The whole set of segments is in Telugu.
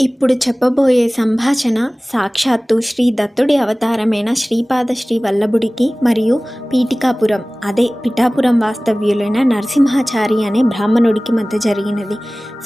ఇప్పుడు చెప్పబోయే సంభాషణ సాక్షాత్తు శ్రీ దత్తుడి అవతారమైన శ్రీపాద శ్రీ వల్లభుడికి మరియు పీఠికాపురం అదే పిఠాపురం వాస్తవ్యులైన నరసింహాచారి అనే బ్రాహ్మణుడికి మధ్య జరిగినది.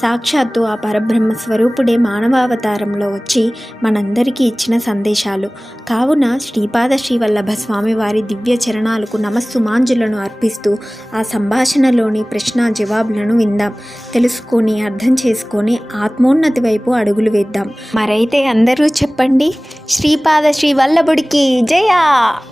సాక్షాత్తు ఆ పరబ్రహ్మ స్వరూపుడే మానవావతారంలో వచ్చి మనందరికీ ఇచ్చిన సందేశాలు. కావున శ్రీపాద శ్రీ వల్లభ స్వామి వారి దివ్య చరణాలకు నమస్సుమాంజులను అర్పిస్తూ ఆ సంభాషణలోని ప్రశ్న జవాబులను విందాం. తెలుసుకొని అర్థం చేసుకొని ఆత్మోన్నతి వైపు అడుగు అడుగులు వేద్దాం. మరైతే అందరూ చెప్పండి శ్రీపాద శ్రీ వల్లభుడికి జయా!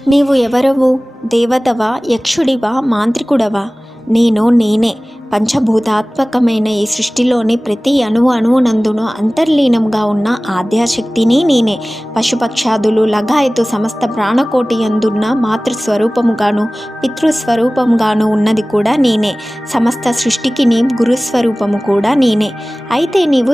నీవు ఎవరవు? దేవతవా? యక్షుడివా? మాంత్రికుడవా? నేను నేనే పంచభూతాత్మకమైన ఈ సృష్టిలోని ప్రతి అణువు అణువునందును అంతర్లీనంగా ఉన్న ఆద్యాశక్తిని నేనే. పశుపక్షాదులు లగాయతు సమస్త ప్రాణకోటి అందున్న మాతృస్వరూపముగాను పితృస్వరూపముగాను ఉన్నది కూడా నేనే. సమస్త సృష్టికి నీ గురుస్వరూపము కూడా నేనే. అయితే నీవు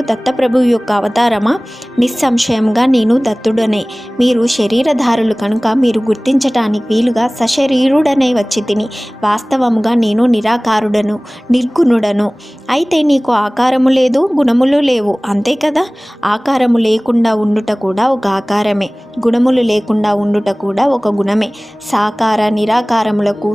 దత్తప్రభు యొక్క అవతారమా? నిస్సంశయంగా నేను దత్తుడనే. మీరు శరీరధారులు కనుక మీరు గుర్తించటానికి వీలుగా సశరీరుడనే వచ్చి తిని వాస్తవముగా నేను నిరాకారుడను నిర్గుణుడను. అయితే నీకు ఆకారము లేదు గుణములు లేవు. అంతే కదా? ఆకారము లేకుండా ఉండుట కూడా ఒక ఆకారమే. గుణములు లేకుండా ఉండుట కూడా ఒక గుణమే. సాకార నిరాకారములకు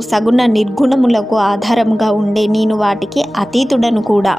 సగుణ నిర్గుణములకు ఆధారముగా ఉండే నేను వాటికి అతీతుడను కూడా.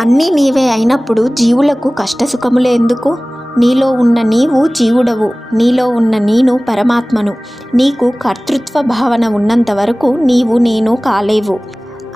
అన్నీ నీవే అయినప్పుడు జీవులకు కష్టసుఖములే ఎందుకు? నీలో ఉన్న నీవు జీవుడవు. నీలో ఉన్న నేను పరమాత్మను. నీకు కర్తృత్వ భావన ఉన్నంత వరకు నీవు నేను కాలేవు.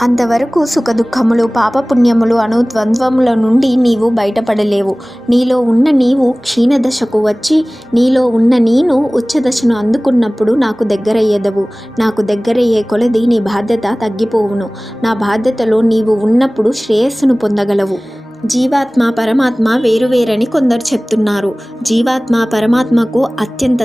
అంతవరకు సుఖదుఖములు పాపపుణ్యములు అను ద్వంద్వముల నుండి నీవు బయటపడలేవు. నీలో ఉన్న నీవు క్షీణదశకు వచ్చి నీలో ఉన్న నేను ఉచ్చదశను అందుకున్నప్పుడు నాకు దగ్గరయ్యేదవు. నాకు దగ్గరయ్యే కొలది నీ బాధ్యత తగ్గిపోవును. నా బాధ్యతలో నీవు ఉన్నప్పుడు శ్రేయస్సును పొందగలవు. జీవాత్మ పరమాత్మ వేరువేరని కొందరు చెప్తున్నారు. జీవాత్మ పరమాత్మకు అత్యంత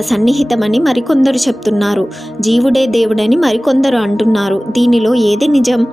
సన్నిహితమని మరికొందరు చెప్తున్నారు. జీవుడే దేవుడని మరికొందరు అంటున్నారు. దీనిలో ఏది నిజం?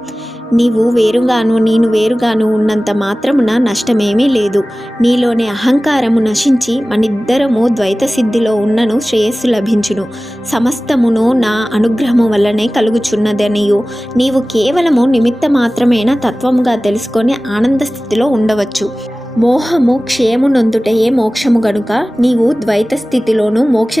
నీవు వేరుగాను నేను వేరుగాను ఉన్నంత మాత్రమున నష్టమేమీ లేదు. నీలోని అహంకారము నశించి మనిద్దరము ద్వైత సిద్ధిలో ఉన్నను శ్రేయస్సు లభించును. సమస్తమును నా అనుగ్రహము వల్లనే కలుగుచున్నదనియు. నీవు కేవలము నిమిత్త మాత్రమేనా తత్వముగా తెలుసుకొని ఆనంద స్థితిలో ఉండవచ్చు. మోహము క్షేమునొందుటయే మోక్షము గనుక నీవు ద్వైత స్థితిలోనూ మోక్ష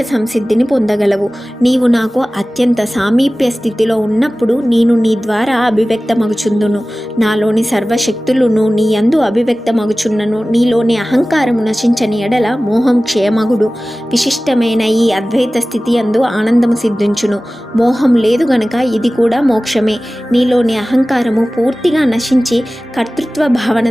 సంసిద్ధిని పొందగలవు. నీవు నాకు అత్యంత సామీప్య స్థితిలో ఉన్నప్పుడు నేను నీ ద్వారా అభివ్యక్తమగుచుందును. నాలోని సర్వశక్తులను నీ యందు అభివ్యక్తమగుచున్నను. నీలోని అహంకారము నశించని ఎడల మోహం క్షేమగుడు. విశిష్టమైన ఈ అద్వైత స్థితి అందు ఆనందము సిద్ధించును. మోహం లేదు గనుక ఇది కూడా మోక్షమే. నీలోని అహంకారము పూర్తిగా నశించి కర్తృత్వ భావన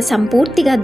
సంపూర్తిగా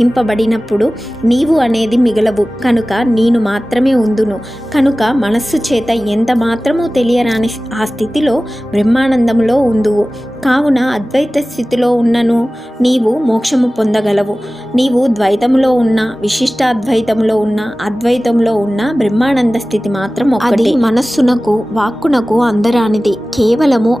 దహింపబడినప్పుడు నీవు అనేది మిగలవు. కనుక నేను మాత్రమే ఉందును. కనుక మనస్సు చేత ఎంత మాత్రమూ తెలియరాని ఆ స్థితిలో బ్రహ్మానందంలో ఉందువు. కావున అద్వైత స్థితిలో ఉన్నను నీవు మోక్షము పొందగలవు. నీవు ద్వైతములో ఉన్న విశిష్ట అద్వైతంలో ఉన్న అద్వైతంలో ఉన్న బ్రహ్మానంద స్థితి మాత్రం ఒకటి మనస్సునకు వాక్కునకు అందరానిది. కేవలము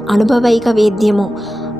అనుభవైక వేద్యము.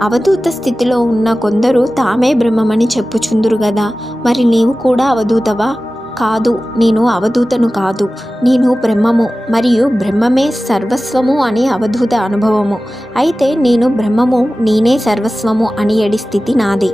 అవధూత స్థితిలో ఉన్న కొందరు తామే బ్రహ్మమని చెప్పుచుందురు గదా. మరి నీవు కూడా అవధూతవా? కాదు నేను అవధూతను కాదు. నేను బ్రహ్మము మరియు బ్రహ్మమే సర్వస్వము అని అవధూత అనుభవము. అయితే నేను బ్రహ్మము నేనే సర్వస్వము అని ఎడి స్థితి నాది.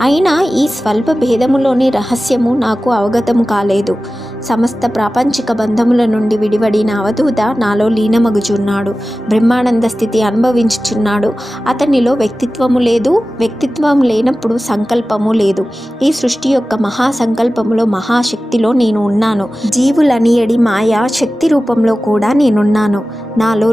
అయినా ఈ స్వల్ప భేదములోని రహస్యము నాకు అవగతము కాలేదు. సమస్త ప్రాపంచిక బంధముల నుండి విడివడిన అవధూత నాలో లీనమగుచున్నాడు. బ్రహ్మానంద స్థితి అనుభవించుచున్నాడు. అతనిలో వ్యక్తిత్వము లేదు. వ్యక్తిత్వం లేనప్పుడు సంకల్పము లేదు. ఈ సృష్టి యొక్క మహాసంకల్పములో మహాశక్తిలో నేను ఉన్నాను. జీవులనియడి మాయా శక్తి రూపంలో కూడా నేనున్నాను. నాలో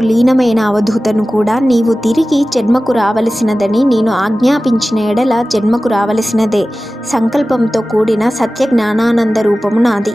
లీనమైన అవధూతను కూడా నీవు తిరిగి జన్మకు రావలసినదని నేను ఆజ్ఞాపించిన ఎడల జన్మకు రావలసినదే. సంకల్పంతో కూడిన సత్య జ్ఞానానంద రూపము నాది.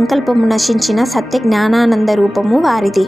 సంకల్పము నశించిన సత్య జ్ఞానానంద రూపము వారిది.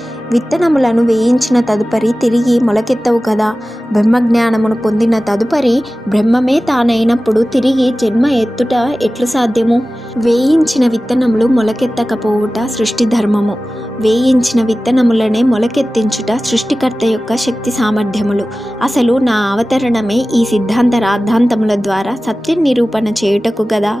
విత్తనములను వేయించిన తదుపరి తిరిగి మొలకెత్తవు కదా. బ్రహ్మజ్ఞానమును పొందిన తదుపరి బ్రహ్మమే తానైనప్పుడు తిరిగి జన్మ ఎత్తుట ఎట్లు సాధ్యము? వేయించిన విత్తనములు మొలకెత్తకపోవుట సృష్టి ధర్మము. వేయించిన విత్తనములనే మొలకెత్తించుట సృష్టికర్త యొక్క శక్తి సామర్థ్యములు. అసలు నా అవతరణమే ఈ సిద్ధాంత రాద్ధాంతముల ద్వారా సత్య నిరూపణ చేయుటకు గదా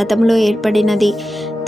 గతంలో ఏర్పడినది.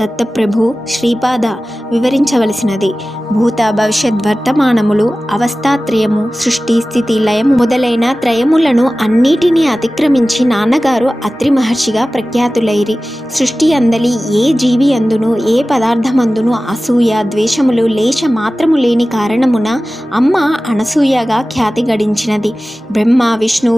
దత్తప్రభు శ్రీపాద వివరించవలసినది. భూత భవిష్యత్ వర్తమానములు అవస్థాత్రయము సృష్టి స్థితి లయము మొదలైన త్రయములను అన్నిటినీ అతిక్రమించి నాన్నగారు అత్రి మహర్షిగా ప్రఖ్యాతులైరి. సృష్టి అందలి ఏ జీవి అందును ఏ పదార్థమందును అసూయ ద్వేషములు లేశ మాత్రము లేని కారణమున అమ్మ అనసూయగా ఖ్యాతి గడించినది బ్రహ్మ విష్ణు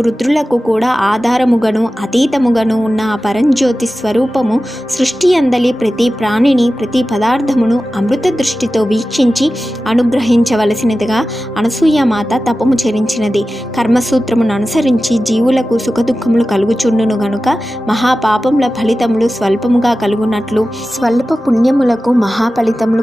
రుద్రులకు కూడా ఆధారముగను అతీతముగను ఉన్న ఆ పరంజ్యోతి స్వరూపము సృష్టి అందలి ప్రతి ప్రాణిని ప్రతి పదార్థమును అమృత దృష్టితో వీక్షించి అనుగ్రహించవలసినదిగా అనసూయమాత తపము చెరించినది. కర్మసూత్రమును అనుసరించి జీవులకు సుఖదుఖములు కలుగుచుండును గనుక మహాపాపముల ఫలితములు స్వల్పముగా కలుగునట్లు. స్వల్ప పుణ్యములకు మహాఫలితములు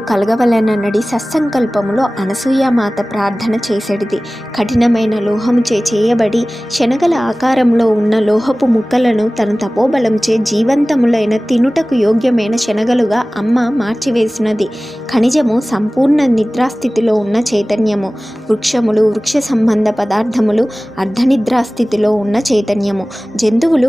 కలగవలనడి సత్సంకల్పములో అనసూయమాత ప్రార్థన చేసేటిది కఠినమైన లోహము చే చేయబడి శనగల ఆకారంలో ఉన్న లోహపు ముక్కలను తన తపోబలంచే జీవంతములైన తినుటకు యోగ్యమైన శనగ శనగలుగా అమ్మ మార్చివేసినది. ఖనిజము సంపూర్ణ నిద్రాస్థితిలో ఉన్న చైతన్యము. వృక్షములు వృక్ష సంబంధ పదార్థములు అర్ధనిద్రాస్థితిలో ఉన్న చైతన్యము. జంతువులు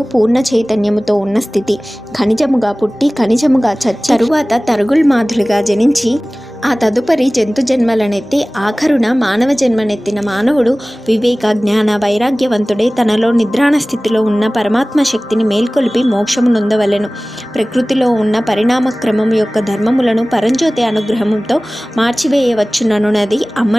పూర్ణ చైతన్యముతో ఉన్న స్థితి. ఖనిజముగా పుట్టి ఖనిజముగా చచ్చి తరువాత తరుగుల్మాధులుగా జనించి ఆ తదుపరి జంతు జన్మలనెత్తి ఆఖరున మానవ జన్మనెత్తిన మానవుడు వివేక జ్ఞాన వైరాగ్యవంతుడై తనలో నిద్రాణ స్థితిలో ఉన్న పరమాత్మ శక్తిని మేల్కొలిపి మోక్షము నొందవలెను. ప్రకృతిలో ఉన్న పరిణామ క్రమం యొక్క ధర్మములను పరంజ్యోతి అనుగ్రహంతో మార్చివేయవచ్చుననున్నది అమ్మ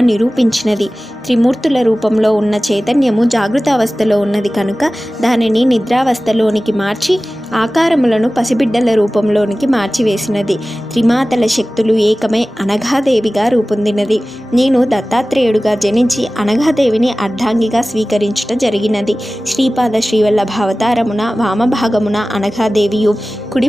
నిరూపించినది. త్రిమూర్తుల రూపంలో ఉన్న చైతన్యము జాగృత అవస్థలో ఉన్నది కనుక దానిని నిద్రావస్థలోనికి మార్చి ఆకారములను పసిబిడ్డల రూపంలోనికి మార్చివేసినది. త్రిమాతల శక్తులు ఏకమై అనఘాదేవిగా రూపొందినది. నేను దత్తాత్రేయుడుగా జనించి అనఘాదేవిని అర్ధాంగిగా స్వీకరించుట జరిగినది. శ్రీపాద శ్రీవల్లభావతారమున వామభాగమున అనఘాదేవియు కుడి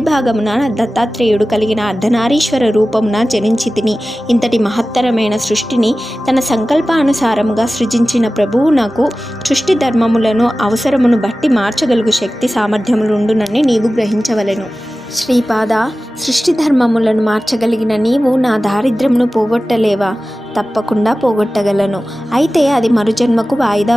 భాగమున దత్తాత్రేయుడు కలిగిన అర్ధనారీశ్వర రూపమున జనించి తిని ఇంతటి మహత్తరమైన సృష్టిని తన సంకల్పానుసారముగా సృజించిన ప్రభువు నాకు సృష్టి ధర్మములను అవసరమును బట్టి మార్చగలుగు శక్తి సామర్థ్యములుండునని నీవు గ్రహించవలెను. శ్రీపాద సృష్టి ధర్మములను మార్చగలిగిన నీవు నా దారిద్ర్యమును పోగొట్టలేవా? తప్పకుండా పోగొట్టగలను. అయితే అది మరుజన్మకు వాయిదా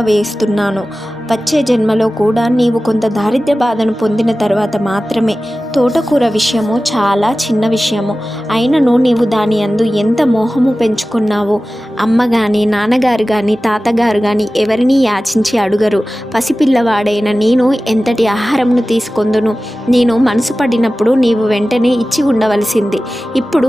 వేస్తున్నాను. వచ్చే జన్మలో కూడా నీవు కొంత దారిద్ర్య బాధను పొందిన తర్వాత మాత్రమే. తోటకూర విషయము చాలా చిన్న విషయము. అయినను నీవు దాని అందు ఎంత మోహము పెంచుకున్నావో. అమ్మ కానీ నాన్నగారు కానీ తాతగారు కానీ ఎవరిని యాచించి అడుగరు. పసిపిల్లవాడైన నేను ఎంతటి ఆహారంను తీసుకొందును? నేను మనసు పడినప్పుడు నీవు వెంటనే ఇచ్చి ఉండవలసింది. ఇప్పుడు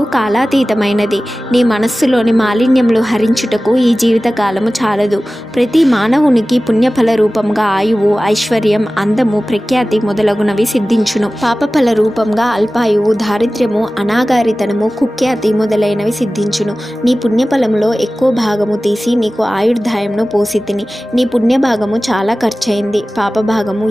కాలాతీతమైనది. నీ మనస్సులోని మాలిన్యములు హరించుటకు ఈ జీవితకాలము చాలదు. ప్రతి మానవునికి పుణ్యఫల రూపంగా ఆయువు ఐశ్వర్యం అందము ప్రఖ్యాతి మొదలగునవి సిద్ధించును. పాపఫల రూపంగా అల్పాయువు దారిద్ర్యము అనాగారితనము కుఖ్యాతి మొదలైనవి సిద్ధించును. నీ పుణ్యఫలములో ఎక్కువ భాగము తీసి నీకు ఆయుర్దాయంను పోసి తిని నీ పుణ్యభాగము చాలా ఖర్చయింది. పాప భాగము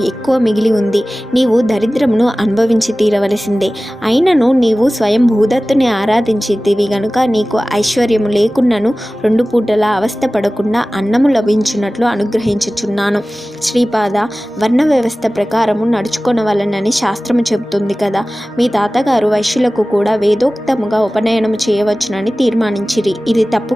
ఎక్కువ మిగిలి ఉంది. నీవు దరిద్రమును అనుభవించి తీరవలసిందే. అయినను నీవు స్వయం భూదత్తుని ఆరాధించితివి గనుక నీకు ఐశ్వర్యము లేకున్నను రెండు పూటల అవస్థ పడకుండా అన్నము లభించినట్లు అనుగ్రహించుచున్నాను. శ్రీపాద వర్ణ వ్యవస్థ ప్రకారము నడుచుకొనవలనని శాస్త్రము చెబుతుంది కదా. మీ తాతగారు వైశ్యులకు కూడా వేదోక్తముగా ఉపనయనము చేయవచ్చునని తీర్మానించిరి. ఇది తప్పు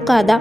కాదా?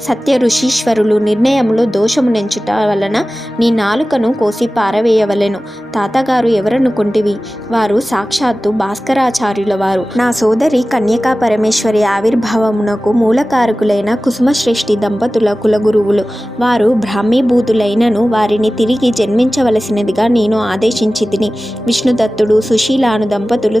సత్య ఋషీశ్వరులు నిర్ణయములో దోషము నెంచుట వలన నీ నాలుకను కోసి పారవేయవలెను. తాతగారు ఎవరనుకుంటివి వారు సాక్షాత్తు భాస్కరాచార్యుల వారు నా సోదరి కన్యకా పరమేశ్వరి ఆవిర్భావమునకు మూలకారకులైన కుసుమశ్రేష్ఠి దంపతుల కులగురువులు. వారు బ్రాహ్మీభూతులైనను వారిని తిరిగి జన్మించవలసినదిగా నేను ఆదేశించి తిని విష్ణుదత్తుడు సుశీలాను దంపతులు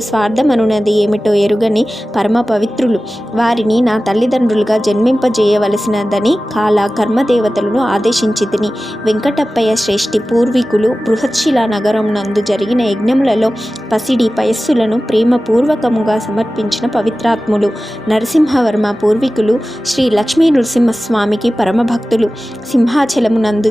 స్వార్థమనున్నది ఏమిటో ఎరుగని పరమ పవిత్రులు వారిని నా తల్లిదండ్రులుగా జన్మింపజేయవలసిన జన్మింపజేయవలసినదని కాల కర్మదేవతలను ఆదేశించి తిని వెంకటప్పయ్య శ్రేష్ఠి పూర్వీకులు బృహత్శిలా నగరం నందు జరిగిన యజ్ఞములలో పసిడి పయస్సులను ప్రేమపూర్వకముగా సమర్పించిన పవిత్రాత్ములు. నరసింహవర్మ పూర్వీకులు శ్రీ లక్ష్మీ నృసింహస్వామికి పరమభక్తులు. సింహాచలమునందు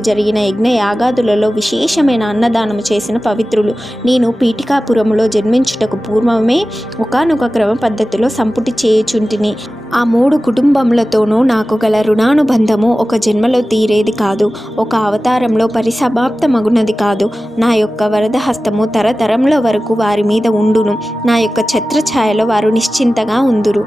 జరిగిన యజ్ఞ యాగాదులలో విశేషమైన అన్నదానము చేసిన పవిత్రులు. నేను పీఠికాపురములో జన్మించుటకు పూర్వమే ఒకానొక క్రమ పద్ధతిలో సంపుటి చేయుచుంటిని. ఆ మూడు కుటుంబములతోనూ నాకు గల రుణానుబంధము ఒక జన్మలో తీరేది కాదు ఒక అవతారంలో పరిసమాప్తమగునది కాదు. నా యొక్క వరద హస్తము తరతరముల వరకు వారి మీద ఉండును నా యొక్క ఛత్రఛాయలో వారు నిశ్చింతగా ఉందురు.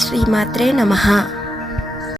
శ్రీమాత్రే నమః.